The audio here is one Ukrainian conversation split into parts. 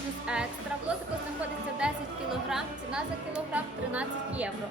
плюс екстра. В лотику знаходиться 10 кг, ціна за кілограм 13 євро.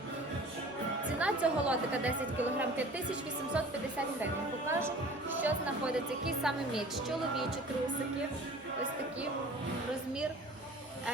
Ціна цього лотика 10 кг 5850 гривень. Покажу, що знаходиться, який саме мікс. Чоловічі трусики, ось такі розмір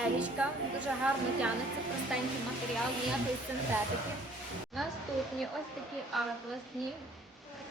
елічка, дуже гарно тягнеться, простенький матеріал, ніякої синтетики. Наступні ось такі атласні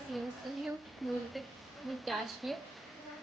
сімсонгів, мультик, дитячі,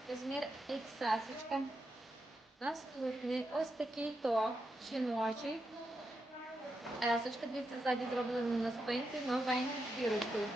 розмір XS. Наступний ось такий топ жіночий. Есочка, дивіться, ззаді зроблено на спинці, новенький з.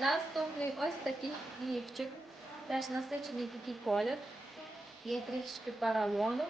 Наступний ось такий лівчик. Теж насичений такий колір. Є трішки паралону.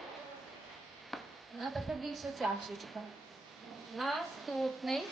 Вона така більша чашечка. Наступний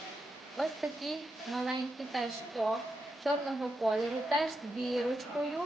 ось такий маленький теж топ чорного кольору, теж з бірочкою.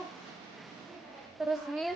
Розмір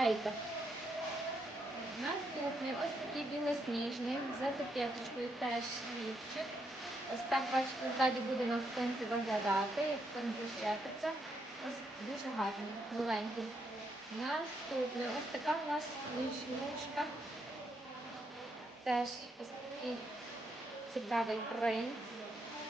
Ейка. Наступний ось такий білосніжний, з етикеточкою теж лівчик. Ось так, бачите, ззаді буде на спинці виглядати, як контрощепиться. Ось дуже гарний, новенький. Наступний, ось така у нас ніжничка. Теж ось такий цікавий принт.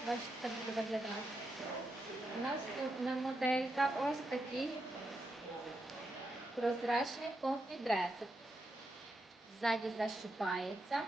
Бачите, так буде виглядати. Наступна моделька ось такий прозрачний комфі-дресик. Ззаді защипається.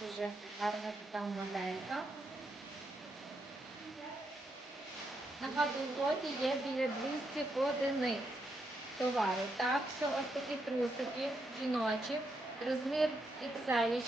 Дуже гарна така моделька. В лоті є біля 200 одиниць товару. Так що ось такі трусики жіночі, розмір XL.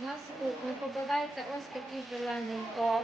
Наступний попадається ось такий зелений топ.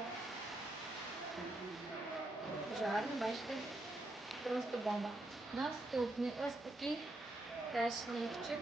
Дуже бачите? Просто бомба. Наступний ось такий теж лівчик.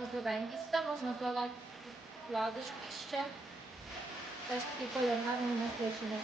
Розовенький. Сюди можна клавати вкладочки ще. Теж такий колір насичений.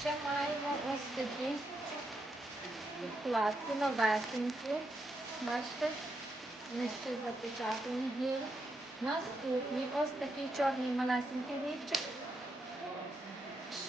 Ще маємо ось такі вкладки новесенькі. Бачите? Вони ще запечатані. Наступний ось такий чорний малесенький лівчик.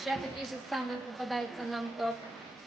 Ще такий же самий попадається нам топ.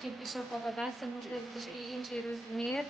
Тільки що попадався, можливо, трішки інший розмір.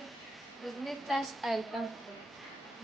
Розмір теж Елька.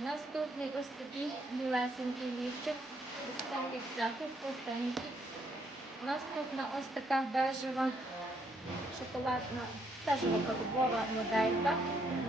Наступний ось такий білесенький лівчик. Ось такий всякий простенький. Наступна ось така бежева шоколадна, бежева голубова моделька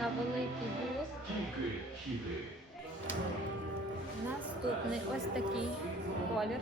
на великий бюст. Наступний ось такий колір.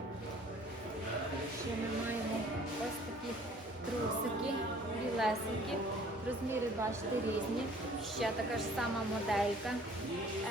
Ще ми маємо ось такі трусики, білесенькі. Розміри, бачите, різні. Ще така ж сама моделька.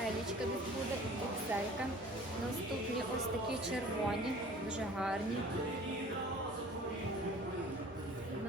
Елічка десь буде, ікселька. Наступні ось такі червоні, дуже гарні.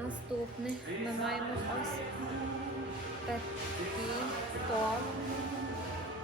Наступний ми маємо ось такий топ.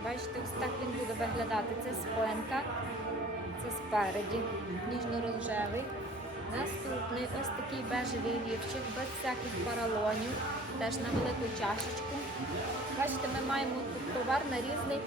Бачите, ось так він буде виглядати. Це спинка, це спереді, ніжно-рожевий. Наступний ось такий бежевий лівчик, без всяких паралонів, теж на велику чашечку. Бачите, ми маємо тут товар на різний,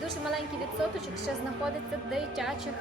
дуже маленький відсоточок ще знаходиться дитячих,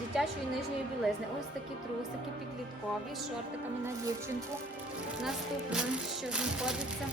дитячої нижньої білизни. Ось такі трусики підліткові, з шортиками на дівчинку. Наступне, що знаходиться,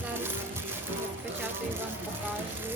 зараз розпечатаю вам покажу.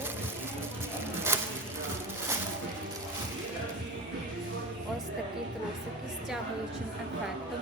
Ось такі трусики з тягуючим ефектом.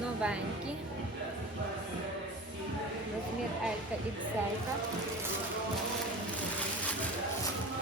Новенькі. Розмір Елька і Целька.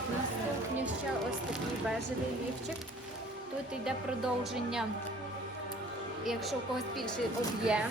Наступні ще ось такий бежевий лівчик. Тут йде продовження, якщо у когось більший об'єм.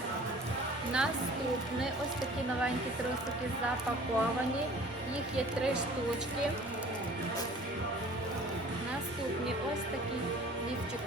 Наступні ось такі новенькі трусики запаковані. Їх є три штучки.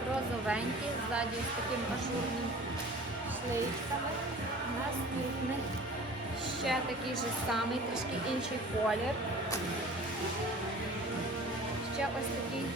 Лівчик розовенький, ззаді з таким ажурним шлейчками. Наступний ще такий же самий, трішки інший колір. Ще ось такий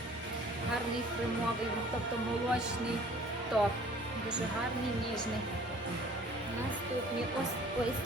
гарний кремовий, тобто молочний топ. Дуже гарний, ніжний. Наступні ось ось,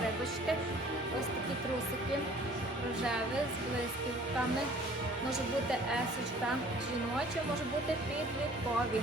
вибачте, ось такі трусики рожеві з блисківками. Може бути есочка жіноча, може бути підліткові.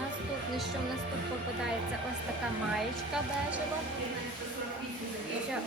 Наступне, що в нас тут попадається, ось така маєчка бежева.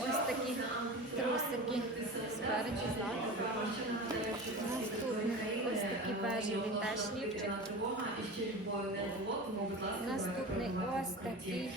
Ось такі трусики спереді ззаду. Ось такий теж лівчик. Наступний ось такий.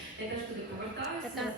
Така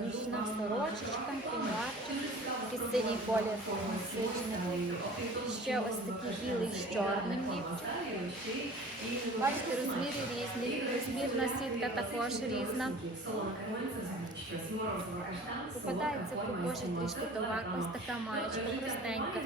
нічна сорочечка, пінуарчик, такий синій колір. Ще ось такий білий з чорним лівчик. Бачите, розміри різні, розмірна сітка також різна. Попадається по кожі трішки товар. Ось така маєчка, простенька,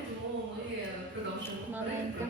маленька.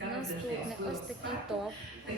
Наступний ось такий топ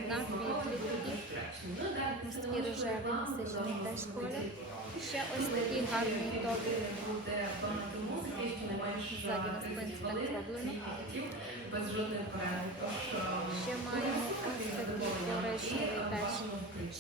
на квітлі. Ось такий рожевий, насичений теж колір. Ще ось такий гарний топ. Ззаді нас спинці так зроблено. Ще маємо ось такий коричневий теж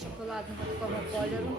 шоколадного такого кольору.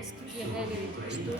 Ось такі.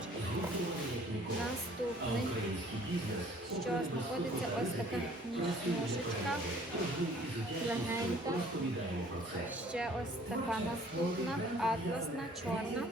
Наступний, що знаходиться ось така ножичка, легенька. Ще ось така наступна, атласна, чорна.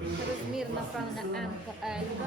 Розмір, напевне, МКЛ.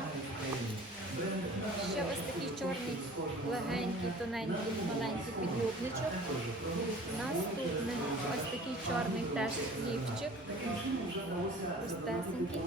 Чорний, легенький, тоненький, маленький підюбничок. Наступний ось такий чорний теж лівчик. Простесенький.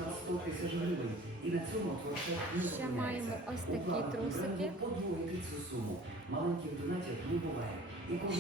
Ще маємо ось такі трусики.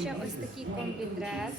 Ще ось такий комбідрес.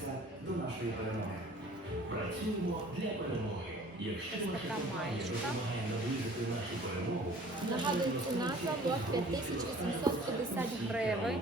Працюємо для перемоги. Якщо наша компанія допомагає наблизити нашу перемогу, Нагадую, ціна за лот 5850 гривень.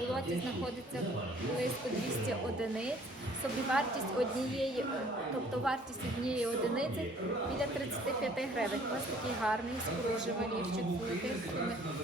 У лоті знаходиться близько 200 одиниць. Собівартість однієї, тобто вартість однієї одиниці біля 35 гривень. Ось такий гарний скружевий лівчик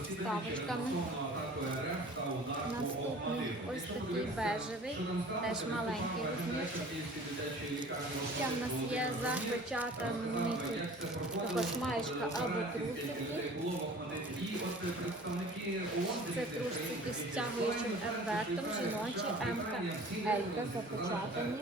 з вставочками. Наступний ось такий бежевий, теж маленький розмірчик. Ще в нас є запечатані також маєчка або трусики. Це трусики з тягуючим ефектом, жіночі МК Елька запечатані.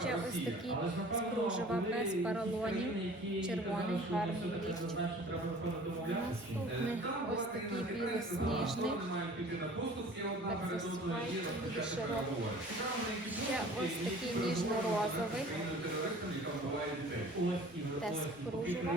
Ще ось такі з кружева без паралонів, червоний гарний лівчик. Наступний ось такий білосніжний. Так буде широкий. Ще ось такий ніжно-розовий. Теж з кружева.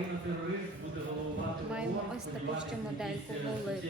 Маємо ось таку ще модельку велику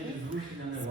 з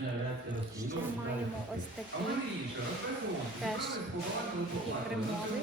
і авіації Ще маємо ось такі теж такі кремові.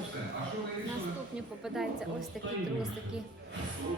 Наступні попадаються ось такі трусики.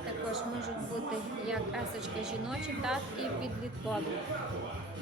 Також можуть бути як есочки жіночі, так і підліткові.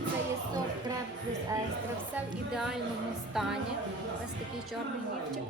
Це є софт креп плюс естра, Все в ідеальному стані. Ось такий чорний лівчик.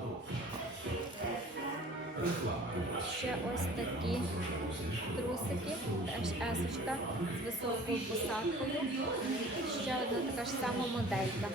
Ще ось такі трусики, теж есочка з високою посадкою. Ще одна така ж сама моделька.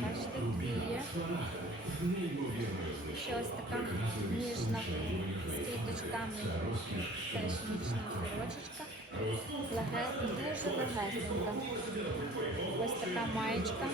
Бачите, дві є. Ще ось така ніжна з квіточками, теж ніжна сорочечка. Дуже легесенька. Ось така маєчка.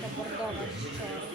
Та бордова з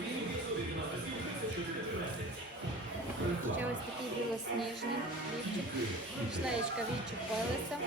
Ще ось такий білосніжний лівчик. Шлеєчка відчепилася.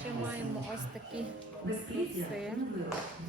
Ще маємо ось такі труси.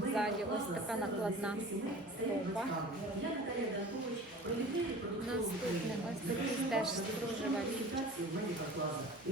Ззаді ось така накладна попа. Наступне ось такий теж стружева лівчик. І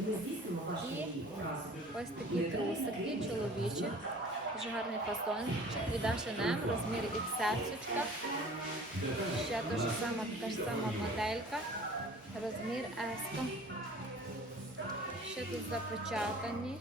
ось такі трусики чоловічі. Дуже гарний фасон. Від H&M, розмір XS. Ще та ж сама, така ж сама моделька. Розмір S. Ще тут запечатані.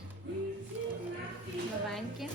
Новенькі.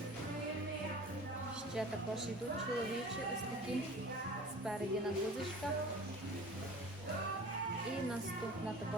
Ще також йдуть чоловічі, ось такі спереді на гузочках. І наступна також.